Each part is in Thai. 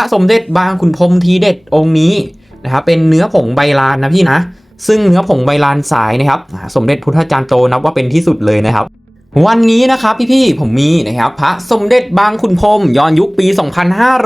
พระสมเด็จบางขุนพรมทีเด็ดองค์นี้นะครับเป็นเนื้อผงใบลานนะพี่นะ ซึ่งเนื้อผงใบลานสายนะครับสมเด็จพุทธจารย์โตนับว่าเป็นที่สุดเลยนะครับ วันนี้นะครับพี่ๆผมมีนะครับพระสมเด็จบางขุนพรมย้อนยุคปี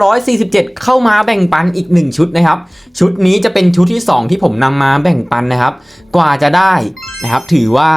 2547 เข้ามาแบ่งปันอีก 1 ชุดนะครับ ชุดนี้จะเป็นชุดที่ 2 ที่ผมนำมาแบ่งปันนะครับ กว่าจะได้นะครับถือว่า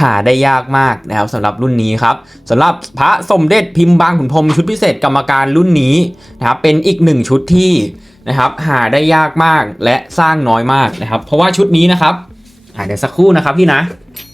หาได้ยากมากนะครับสำหรับรุ่นนี้ครับสำหรับพระสมเด็จพิมพ์บางขุนพรมชุดพิเศษกรรมการรุ่นนี้นะครับเป็นอีกหนึ่งชุดที่นะครับหาได้ยากมากและสร้างน้อยมากนะครับ เพราะว่าชุดนี้นะครับอ่าเดี๋ยวสักครู่นะครับพี่นะ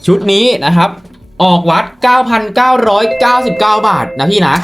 ชุดนี้นะครับ ออกวัด 9,999 บาทนะพี่นะ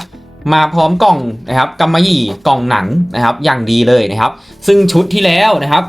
มาพร้อมกล่องนะครับกำมะหยี่กล่องหนังนะครับ อย่างดีเลยนะครับ ซึ่งชุดที่แล้วนะครับ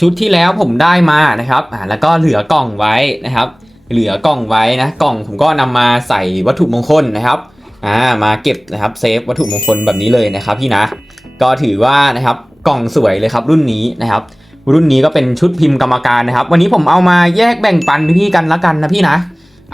ชุดที่แล้วผมได้มานะครับอ่าแล้วก็เหลือกล่องไว้นะครับ เหลือกล่องไว้นะกล่องผมก็นำมาใส่วัตถุมงคลนะครับอ่ามาเก็บนะครับเซฟวัตถุมงคลแบบนี้เลยนะครับพี่นะ ก็ถือว่านะครับกล่องสวยเลยครับรุ่นนี้นะครับ รุ่นนี้ก็เป็นชุดพิมพ์กรรมการนะครับ วันนี้ผมเอามาแยกแบ่งปันพี่กันละกันนะพี่นะ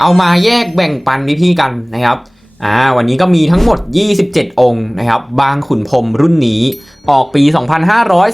เอามาแยกแบ่งปันพี่ๆกันนะครับอ่าวันนี้ก็มีทั้งหมด 27 องค์นะครับ บางขุนพรมรุ่นนี้ ออกปี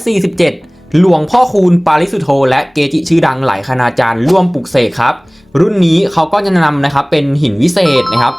2547 หลวงพ่อคูณปาริสุโธและเกจิชื่อดังหลายคณาจารย์ร่วมปลุกเสกครับ รุ่นนี้เขาก็จะนำนะครับเป็นหินวิเศษนะครับ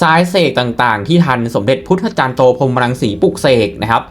ทรายเสกต่างๆ ที่ทันสมเด็จพุทธจารย์โตพรมรังสีปลุกเสกนะครับ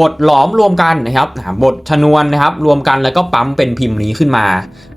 บทหลอมรวมกันนะครับบทชนวนนะครับรวมกันแล้วก็ปั๊มเป็นพิมพ์นี้ขึ้นมา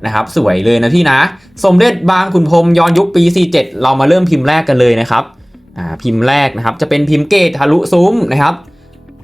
นะครับ สวยเลยนะพี่นะ สมเด็จบางขุนพรมย้อนยุคปี 47 เรามาเริ่มพิมพ์แรกกันเลยนะครับพิมพ์แรกนะครับ จะเป็นพิมพ์เกตทะลุซุ้มนะครับ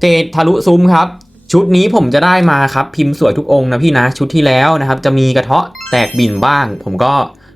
เกตทะลุซุ้มครับชุดนี้ผมจะได้มาครับพิมพ์สวยทุกองค์นะพี่นะชุดที่แล้วนะครับ จะมีกระเทาะแตกบินบ้าง ผมก็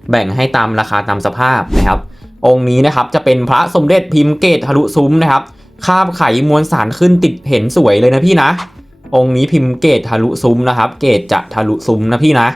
แบ่งให้ตามราคาตามสภาพนะครับ องค์นี้นะครับจะเป็นพระสมเด็จพิมพ์เกตทะลุซุ้มนะครับ คาบไขมวลสารขึ้นติดเห็นสวยเลยนะพี่นะ องค์นี้พิมพ์เกตทะลุซุ้มนะครับ เกตจะทะลุซุ้มนะพี่นะ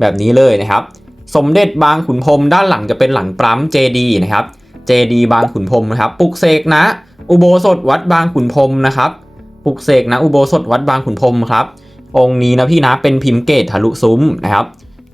แบบนี้เลยนะครับ สมเด็จบางขุนพรมด้านหลังจะเป็นหลังปั๊มเจดีนะครับ เจดีบางขุนพรมนะครับ ปลุกเสกนะ อุโบสถวัดบางขุนพรมนะครับ ปลุกเสกนะอุโบสถวัดบางขุนพรมครับ องค์นี้นะพี่นะเป็นพิมพ์เกตทะลุซุ้มนะครับ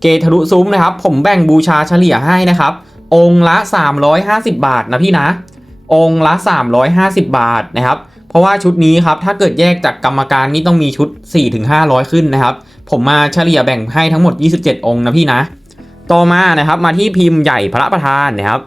เกตทะลุซุ้มนะครับ ผมแบ่งบูชาเฉลี่ยให้นะครับ องค์ละ 350 บาทนะพี่นะ องค์ละ 350 บาทนะครับ เพราะว่าชุดนี้ครับถ้าเกิดแยกจากกรรมการนี่ต้องมีชุด 4-500 ขึ้นนะครับ ผมมาเฉลี่ยแบ่งให้ทั้งหมด 27 องค์นะพี่นะ ต่อมานะครับมาที่พิมพ์ใหญ่พระประธานนะครับ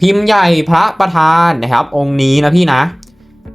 พิมพ์ใหญ่พระประธานนะครับ องค์นี้นะพี่นะ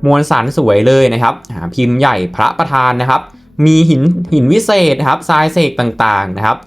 มวลสารสวยเลยนะครับพิมพ์ใหญ่พระประธานนะครับ มีหินหินวิเศษนะครับทรายเสกต่างๆนะครับ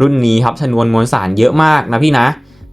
รุ่นนี้ครับชนวนมวลสารเยอะมากนะพี่นะ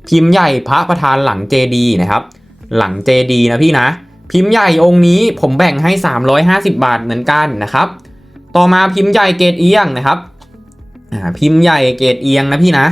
พิมพ์ใหญ่พระประธานหลังเจดีนะครับ หลังเจดีนะพี่นะ พิมพ์ใหญ่องค์นี้ผมแบ่งให้ 350 บาทเหมือนกันนะครับ ต่อมาพิมพ์ใหญ่เกรดเอียงนะครับพิมพ์ใหญ่เกรดเอียงนะพี่นะ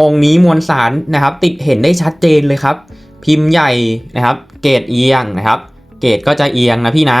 องค์นี้มวลสารนะครับ ติดเห็นได้ชัดเจนเลยครับ พิมพ์ใหญ่นะครับ เกรดเอียงนะครับ เกรดก็จะเอียงนะพี่นะ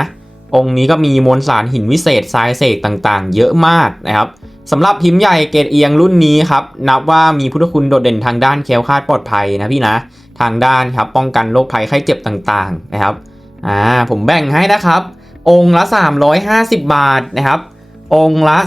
องค์นี้ก็มีมวลสารหินวิเศษทรายเสกต่างๆ เยอะมากนะครับสำหรับพิมพ์ใหญ่เกรดเอียงรุ่นนี้ครับนับว่ามีพุทธคุณโดดเด่นทางด้านแคล้วคลาดปลอดภัยนะพี่นะ ทางด้านครับป้องกันโรคภัยไข้เจ็บต่างๆนะครับอ่าผมแบ่งให้นะครับ องค์ละ 350 บาทนะครับ องค์ละ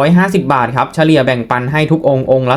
350 บาทครับเฉลี่ยแบ่งปันให้ทุกองค์องค์ละ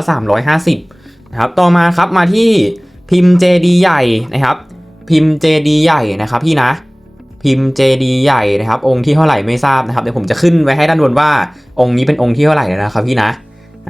350นะครับต่อมาครับมาที่พิมพ์เจดีใหญ่นะครับ พิมพ์เจดีใหญ่นะครับพี่นะพิมพ์เจดีใหญ่นะครับองค์ที่เท่าไหร่ไม่ทราบนะครับเดี๋ยวผมจะขึ้นไว้ให้ด้านบนว่า องค์นี้เป็นองค์ที่เท่าไหร่นะครับพี่นะ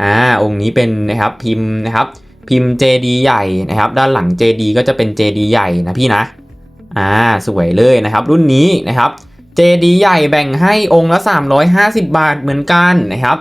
อ่าองค์นี้เป็นนะครับพิมพ์นะครับ พิมพ์เจดีใหญ่นะครับ ด้านหลังเจดีก็จะเป็นเจดีใหญ่นะพี่นะ อ่าสวยเลยนะครับ รุ่นนี้นะครับเจดีใหญ่แบ่งให้องค์ละ 350 บาทเหมือนกันนะครับ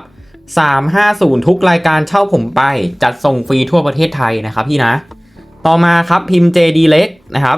350 ทุกรายการเช่าผมไป จัดส่งฟรีทั่วประเทศไทยนะครับพี่นะ ต่อมาครับพิมพ์เจดีเล็กนะครับ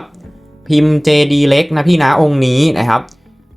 พิมพ์เจดีเล็กนะพี่นะองค์นี้นะครับ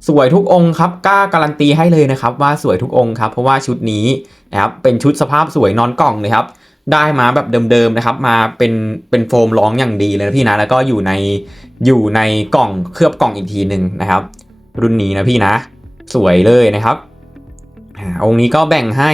สวยทุกองค์ครับกล้าการันตีให้เลยนะครับว่าสวยทุกองค์ครับเพราะว่าชุดนี้นะครับเป็นชุดสภาพสวยนอนกล่องเลยครับ ได้มาแบบเดิมๆนะครับ มาเป็นเป็นโฟมร้องอย่างดีเลยนะพี่นะแล้วก็อยู่ในอยู่ในกล่องเคลือบกล่องอีกทีหนึ่งนะครับ รุ่นนี้นะพี่นะ สวยเลยนะครับองค์นี้ก็แบ่งให้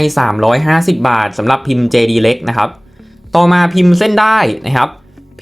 350 บาทสำหรับพิมพ์ JD เล็กนะครับ ต่อมาพิมพ์เส้นได้นะครับ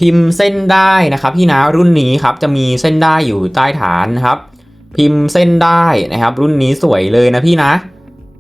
พิมพ์เส้นได้นะครับ พี่นะรุ่นนี้ครับจะมีเส้นได้อยู่ใต้ฐานนะครับ พิมพ์เส้นได้นะครับ รุ่นนี้สวยเลยนะพี่นะ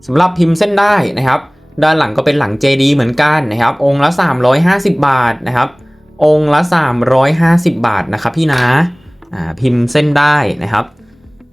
สำหรับพิมพ์เส้นได้นะครับ ด้านหลังก็เป็นหลัง JD เหมือนกันนะครับ องค์ละ 350 บาทนะครับ องค์ละ 350 บาทนะครับพี่นะอ่าพิมพ์เส้นได้นะครับ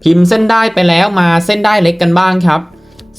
พิมพ์เส้นได้ไปแล้วมาเส้นได้เล็กกันบ้างครับ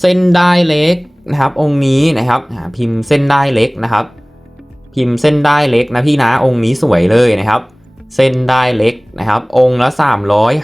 เส้นได้เล็กนะครับ องค์นี้นะครับอ่าพิมพ์เส้นได้เล็กนะครับ พิมพ์เส้นได้เล็กนะพี่นะองค์นี้สวยเลยนะครับ เส้นได้เล็กนะครับ องค์ละ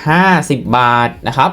350 บาทนะครับ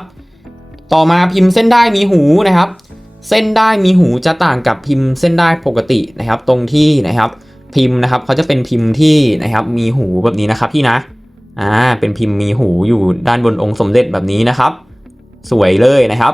ต่อมาพิมพ์เส้นได้มีหูนะครับ เส้นได้มีหูจะต่างกับพิมพ์เส้นได้ปกตินะครับ ตรงที่นะครับพิมพ์นะครับเขาจะเป็นพิมพ์ที่นะครับมีหูแบบนี้นะครับพี่นะอ่าเป็นพิมพ์มีหูอยู่ด้านบนองค์สมเด็จแบบนี้นะครับ สวยเลยนะครับ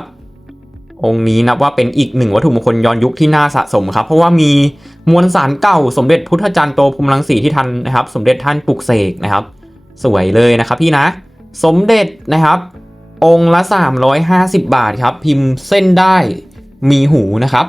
องค์นี้นับว่าเป็นอีกหนึ่งวัตถุมงคลย้อนยุคที่น่าสะสมครับ เพราะว่ามีมวลสารเก่าสมเด็จพุทธจารย์โตพรมรังสีที่ทันนะครับ สมเด็จท่านปลุกเสกนะครับ สวยเลยนะครับพี่นะ สมเด็จนะครับ องค์ละ 350 บาทครับ พิมพ์เส้นได้ มีหูนะครับ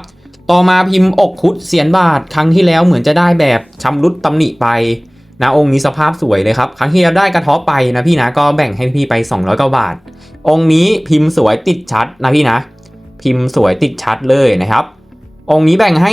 ต่อมาพิมพ์อกคุดเสียนบาท ครั้งที่แล้วเหมือนจะได้แบบชำรุดตำหนิไปนะองค์นี้สภาพสวยเลยครับ ครั้งที่แล้วได้กระทาะไปนะพี่นะก็แบ่งให้พี่ไป 200กว่าบาท องค์นี้พิมพ์สวยติดชัดนะพี่นะ พิมพ์สวยติดชัดเลยนะครับ องค์นี้แบ่งให้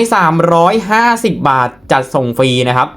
350 บาทจัดส่งฟรีนะครับ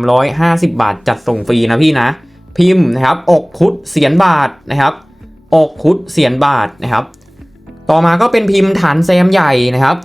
350 บาทจัดส่งฟรีนะพี่นะ พิมพ์นะครับอกคุดเสียนบาทนะครับอกคุดเสียนบาทนะครับ ต่อมาก็เป็นพิมพ์ฐานแซมใหญ่นะครับ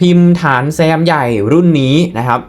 พิมพ์ฐานแซมใหญ่รุ่นนี้นะครับ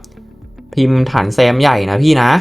พิมพ์ฐานแซมใหญ่นะพี่นะ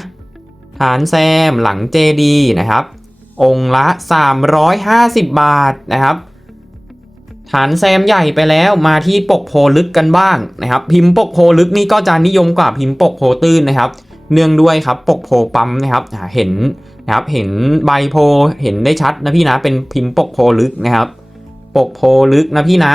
ฐานแซมหลังเจดีนะครับ องค์ละ 350 บาทนะครับ ฐานแซมใหญ่ไปแล้วมาที่ปกโพลึกกันบ้างนะครับ พิมพ์ปกโพลึกนี่ก็จะนิยมกว่าพิมพ์ปกโพตื้นนะครับ เนื่องด้วยครับปกโพปั๊มนะครับเห็นนะครับเห็นใบโพเห็นได้ชัดนะพี่นะเป็นพิมพ์ปกโพลึกนะครับ ปกโพลึกนะพี่นะ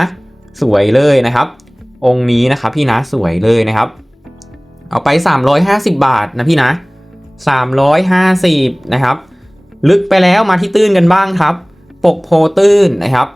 สวยเลยนะครับ องค์นี้นะครับพี่นะสวยเลยนะครับ เอาไป 350 บาทนะพี่นะ 350นะครับ ลึกไปแล้วมาที่ตื้นกันบ้างครับ ปกโพตื้นนะครับ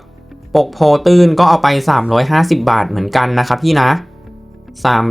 ปกโพตื้นก็เอาไป 350 บาทเหมือนกันนะครับพี่นะ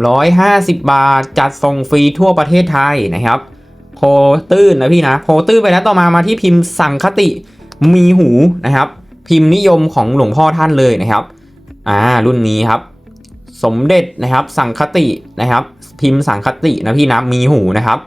350 บาทจัดส่งฟรีทั่วประเทศไทยนะครับโพตื้นนะพี่นะโพตื้นไปแล้วต่อมามาที่พิมพ์สังคติมีหูนะครับ พิมพ์นิยมของหลวงพ่อท่านเลยนะครับ อ่ารุ่นนี้ครับ สมเด็จนะครับสังคตินะครับ พิมพ์สังคตินะพี่นะมีหูนะครับ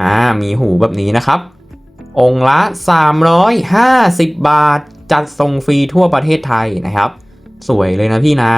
อ่ามีหูแบบนี้นะครับ องค์ละ 350 บาท จัดส่งฟรีทั่วประเทศไทยนะครับ สวยเลยนะพี่นะ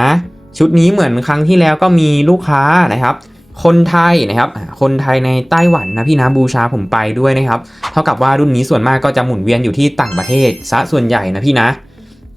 ชุดนี้เหมือนครั้งที่แล้วก็มีลูกค้านะครับ คนไทยนะครับ คนไทยในไต้หวันนะพี่นะบูชาผมไปด้วยนะครับ เท่ากับว่ารุ่นนี้ส่วนมากก็จะหมุนเวียนอยู่ที่ต่างประเทศซะส่วนใหญ่นะพี่นะ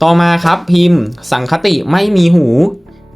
ต่อมาครับพิมพ์ สังคติไม่มีหู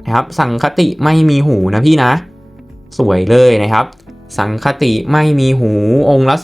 นะครับ สังคติไม่มีหูนะพี่นะ สวยเลยนะครับ สังคติไม่มีหูองค์ละ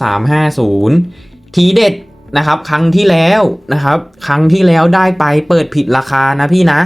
350 ทีเด็ดนะครับ ครั้งที่แล้วนะครับ ครั้งที่แล้วได้ไปเปิดผิดราคานะพี่นะ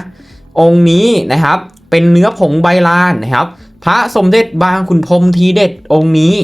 องค์นี้นะครับเป็นเนื้อผงใบลานนะครับ พระสมเด็จบางขุนพรมทีเด็ดองค์นี้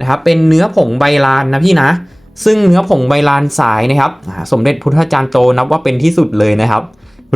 นะครับเป็นเนื้อผงใบลานนะพี่นะ ซึ่งเนื้อผงใบลานสายนะครับ สมเด็จพุทธจารย์โตนับว่าเป็นที่สุดเลยนะครับ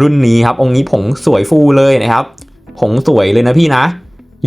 รุ่นนี้ครับองค์นี้ผงสวยฟูเลยนะครับ ผงสวยเลยนะพี่นะ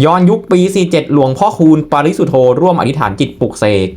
ย้อนยุคปี 47 หลวงพ่อคูณปาริสุโธร่วมอธิษฐานจิตปลุกเสก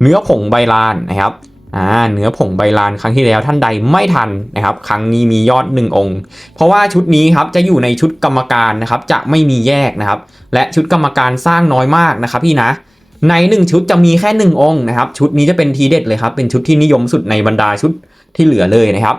เนื้อผงใบลานนะครับ อ่าเนื้อผงใบลานครั้งที่แล้วท่านใดไม่ทันนะครับ ครั้งนี้มียอด 1 องค์ เพราะว่าชุดนี้ครับจะอยู่ในชุดกรรมการนะครับจะไม่มีแยกนะครับ และชุดกรรมการสร้างน้อยมากนะครับพี่นะ ใน 1 ชุดจะมีแค่ 1 องค์นะครับ ชุดนี้จะเป็นทีเด็ดเลยครับเป็นชุดที่นิยมสุดในบรรดาชุดที่เหลือเลยนะครับ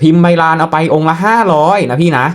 พิมพ์ใบลานเอาไปองค์ละ 500 นะพี่นะ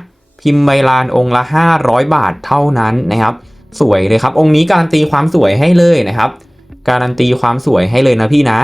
พิมพ์ใบลานองค์ละ 500 บาทเท่านั้นนะครับ สวยเลยครับ องค์นี้การันตีความสวยให้เลยนะครับ การันตีความสวยให้เลยนะพี่นะ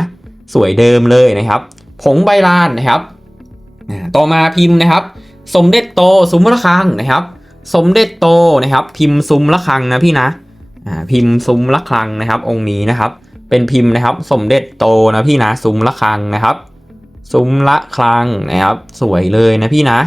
สวยเดิมเลยนะครับ ผงใบลานนะครับอ่าต่อมาพิมพ์นะครับ สมเด็จโตซุ้มระฆังนะครับ สมเด็จโตนะครับ พิมพ์ซุ้มระฆังนะพี่นะอ่าพิมพ์ซุ้มระฆังนะครับ องค์นี้นะครับ เป็นพิมพ์นะครับ สมเด็จโตนะพี่นะซุ้มระฆังนะครับซุ้มละครังนะครับ สวยเลยนะพี่นะ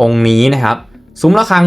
องค์นี้นะครับ ซุ้มละครัง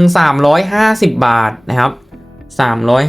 350 บาทนะครับ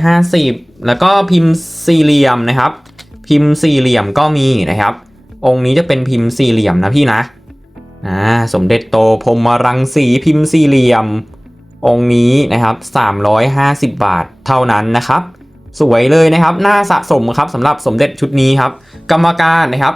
350 แล้วก็พิมพ์สี่เหลี่ยมนะครับ พิมพ์สี่เหลี่ยมก็มีนะครับ องค์นี้จะเป็นพิมพ์สี่เหลี่ยมนะพี่นะอ่าสมเด็จโตพรหมรังสีพิมพ์สี่เหลี่ยม องค์นี้นะครับ 350 บาทเท่านั้นนะครับ สวยเลยนะครับน่าสะสมครับสำหรับสมเด็จชุดนี้ครับ กรรมการนะครับ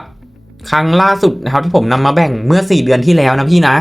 ครั้งล่าสุดนะครับที่ผมนำมาแบ่งเมื่อ 4 เดือนที่แล้วนะพี่นะ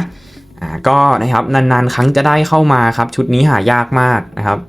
อ่าก็นะครับนานๆ ครั้งจะได้เข้ามาครับ ชุดนี้หายากมากนะครับ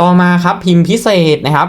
ต่อมาครับพิมพ์พิเศษนะครับ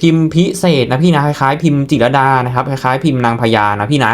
พิมพ์พิเศษนะพี่นะคล้ายๆพิมพ์จิรดานะครับคล้ายๆพิมพ์นางพญานะพี่นะ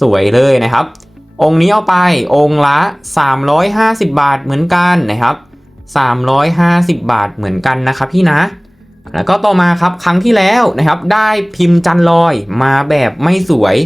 สวยเลยนะครับ องค์นี้เอาไปองค์ละ 350 บาทเหมือนกันนะครับ 350 บาทเหมือนกันนะครับพี่นะ แล้วก็ต่อมาครับครั้งที่แล้วนะครับ ได้พิมพ์จันลอยมาแบบไม่สวย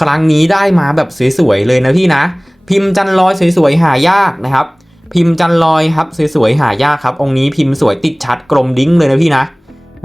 ครั้งนี้ได้มาแบบสวยๆเลยนะพี่นะ พิมพ์จันลอยสวยๆหายากนะครับ พิมพ์จันลอยครับสวยๆหายากครับ องค์นี้พิมพ์สวยติดชัดกลมดิ้งเลยนะพี่นะ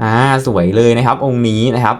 อ่าสวยเลยนะครับ องค์นี้นะครับ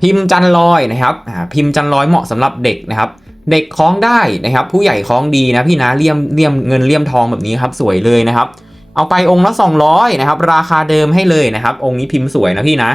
พิมพ์จันลอยนะครับอ่าพิมพ์จันลอยเหมาะสำหรับเด็กนะครับ เด็กคล้องได้นะครับ ผู้ใหญ่คล้องดีนะพี่นะเลี่ยมเลี่ยมเงินเลี่ยมทองแบบนี้ครับสวยเลยนะครับ เอาไปองค์ละ 200นะครับ ราคาเดิมให้เลยนะครับ องค์นี้พิมพ์สวยนะพี่นะ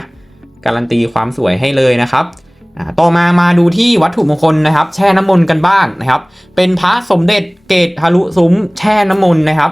การันตีความสวยให้เลยนะครับต่อมามาดูที่วัตถุมงคลนะครับ แช่น้ำมนต์กันบ้างนะครับ เป็นพระสมเด็จเกตฮารุซุ้มแช่น้ำมนต์นะครับ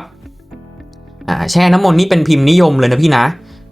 แช่น้ำมนต์นี่เป็นพิมพ์นิยมเลยนะพี่นะ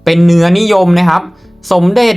เป็นเนื้อนิยมนะครับ สมเด็จ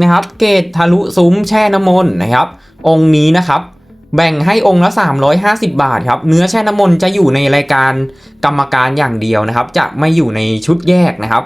นะครับ เกตทะลุซุ้มแช่น้ำมนต์นะครับ องค์นี้นะครับ แบ่งให้องค์ละ 350 บาทครับ เนื้อแช่น้ำมนต์จะอยู่ในรายการกรรมการอย่างเดียวนะครับ จะไม่อยู่ในชุดแยกนะครับ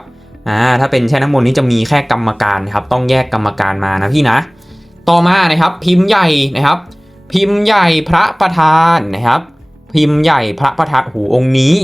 อ่าถ้าเป็นแช่น้ำมนต์นี่จะมีแค่กรรมการนะครับ ต้องแยกกรรมการมานะพี่นะ ต่อมานะครับ พิมพ์ใหญ่นะครับ พิมพ์ใหญ่พระประธานนะครับ พิมพ์ใหญ่พระประธานหูองค์นี้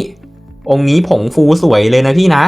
องค์นี้ผงฟูสวยเลยนะพี่นะ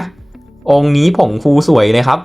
องค์นี้ผงฟูสวยเลยครับ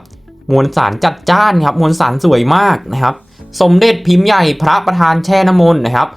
มวลสารจัดจ้านครับ มวลสารสวยมากนะครับ สมเด็จพิมพ์ใหญ่พระประธานแช่น้ำมนต์นะครับ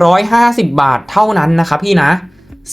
350 บาทเท่านั้นนะครับพี่นะ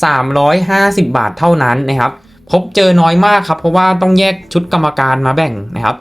350 บาทเท่านั้นนะครับ พบเจอน้อยมากครับ เพราะว่าต้องแยกชุดกรรมการมาแบ่งนะครับ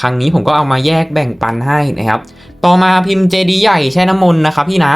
ครั้งนี้ผมก็เอามาแยกแบ่งปันให้นะครับ ต่อมาพิมพ์เจดีใหญ่แช่น้ำมนต์นะครับพี่นะ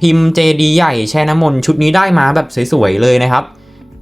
พิมพ์เจดีใหญ่แช่น้ำมนต์ชุดนี้ได้มาแบบสวยๆเลยนะครับ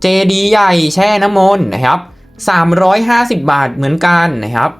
เจดีใหญ่แช่น้ำมนต์นะครับ 350 บาทเหมือนกันนะครับ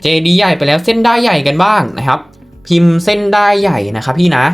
เจดีใหญ่ไปแล้วเส้นได้ใหญ่กันบ้างนะครับ พิมพ์เส้นได้ใหญ่นะครับพี่นะ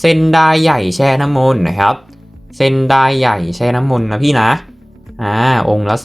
เส้นได้ใหญ่แช่น้ำมนต์นะครับ เส้นได้ใหญ่แช่น้ำมนต์นะพี่นะอ่าองค์ละ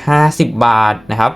350 บาทนะครับ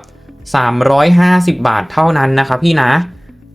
350 บาทเท่านั้นนะครับพี่นะ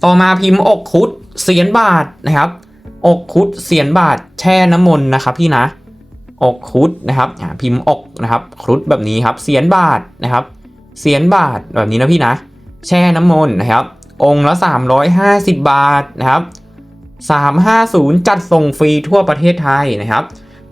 ต่อมาพิมพ์อกคุดเสียนบาทนะครับ อกคุดเสียนบาทแช่น้ำมนต์นะครับพี่นะ อกครุดนะครับพิมพ์อกนะครับครุดแบบนี้ครับเสียนบาทนะครับเสียนบาทแบบนี้นะพี่นะ แช่น้ำมนต์นะครับ องค์ละ 350 บาทนะครับ 350 จัดส่งฟรีทั่วประเทศไทยนะครับ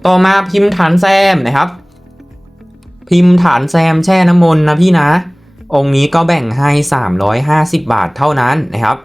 ต่อมาพิมพ์ฐานแซมนะครับ พิมพ์ฐานแซมแช่น้ำมนต์นะพี่นะ องค์นี้ก็แบ่งให้ 350 บาทเท่านั้นนะครับ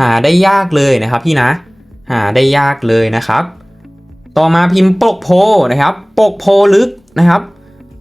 หาได้ยากเลยนะครับพี่นะ หาได้ยากเลยนะครับ ต่อมาพิมพ์ปกโพนะครับ ปกโพลึกนะครับ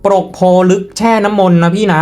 ปกโพลึกแช่น้ำมนต์นะพี่นะ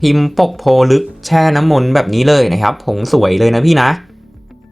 พิมพ์ปกโพลึกแช่น้ำมนต์แบบนี้เลยนะครับผงสวยเลยนะพี่นะ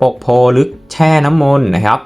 ปกโพลึกแช่น้ำมนต์นะครับ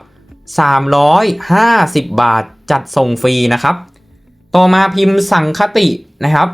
350 บาทจัดส่งฟรีนะครับ ต่อมาพิมพ์สังคตินะครับ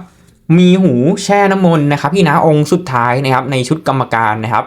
มีหูแช่น้ำมนต์นะครับ พี่นะองค์สุดท้ายนะครับ ในชุดกรรมการนะครับ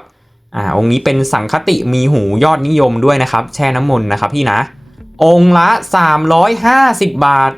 อ่าองค์นี้เป็นสังคติมีหูยอดนิยมด้วยนะครับ แช่น้ำมนต์นะครับพี่นะ องค์ละ 350 บาท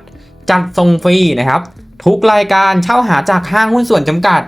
จัดส่งฟรีนะครับ ทุกรายการเช่าหาจากห้างหุ้นส่วนจำกัด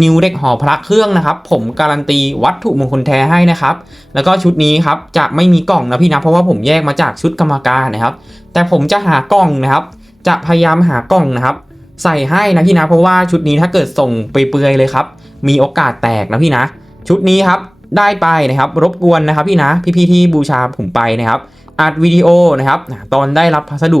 นิวเด็กหอพระเครื่องนะครับ ผมการันตีวัตถุมงคลแท้ให้นะครับ แล้วก็ชุดนี้ครับจะไม่มีกล่องนะพี่นะ เพราะว่าผมแยกมาจากชุดกรรมการนะครับ แต่ผมจะหากล่องนะครับ จะพยายามหากล่องนะครับ ใส่ให้นะพี่นะ เพราะว่าชุดนี้ถ้าเกิดส่งไปเปลือยเลยครับ มีโอกาสแตกนะพี่นะ ชุดนี้ครับได้ไปนะครับ รบกวนนะครับพี่นะพี่ๆที่บูชาผมไปนะครับ อัดวิดีโอนะครับตอนได้รับพัสดุ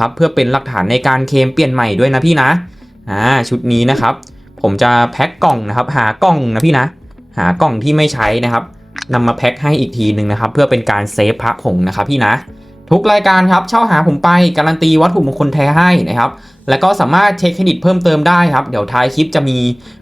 ครับเพื่อเป็นหลักฐานในการเคลมเปลี่ยนใหม่ด้วยนะพี่นะอ่าชุดนี้นะครับ ผมจะแพ็คกล่องนะครับ หากล่องนะพี่นะ หากล่องที่ไม่ใช้นะครับนำมาแพ็คให้อีกทีหนึ่งนะครับ เพื่อเป็นการเซฟพระผงนะครับพี่นะทุกรายการครับเช่าหาผมไปการันตีวัตถุมงคลแท้ให้นะครับ แล้วก็สามารถเช็คเครดิตเพิ่มเติมได้ครับ เดี๋ยวท้ายคลิปจะมี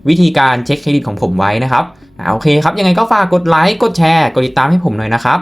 วิธีการเช็คเครดิตของผมไว้นะครับอโอเคครับ ยังไงก็ฝากกดไลค์กดแชร์ กดติดตามให้ผมหน่อยนะครับ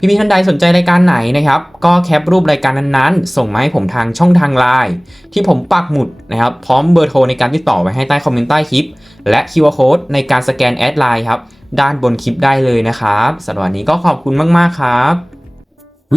พี่พี่ท่านใดสนใจรายการไหนนะครับ ก็แคปรูปรายการนั้นๆ ส่งมาให้ผมทางช่องทางไลน์ที่ผมปักหมุดนะครับ พร้อมเบอร์โทรในการติดต่อไว้ให้ใต้คอมเมนต์ใต้คลิป และ QR Code ในการสแกนแอดไลน์ครับ ด้านบนคลิปได้เลยนะครับสำหรับวันนี้ก็ขอบคุณมาก ๆ ครับ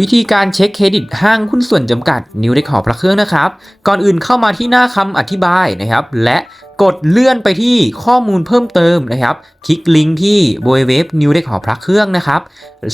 วิธีการเช็คเครดิตห้างหุ้นส่วนจำกัดนิวได้ขอพระเครื่องนะครับ ก่อนอื่นเข้ามาที่หน้าคำอธิบายนะครับ และกดเลื่อนไปที่ข้อมูลเพิ่มเติมนะครับ คลิกลิงก์ที่บนเว็บนิวได้ขอพระเครื่องนะครับ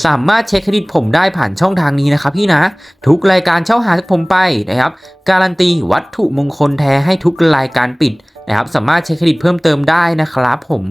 สามารถเช็คเครดิตผมได้ผ่านช่องทางนี้นะครับพี่นะ ทุกรายการเช่าหาจากผมไปนะครับ การันตีวัตถุมงคลแท้ให้ทุกรายการปิดนะครับ สามารถเช็คเครดิตเพิ่มเติมได้นะครับผม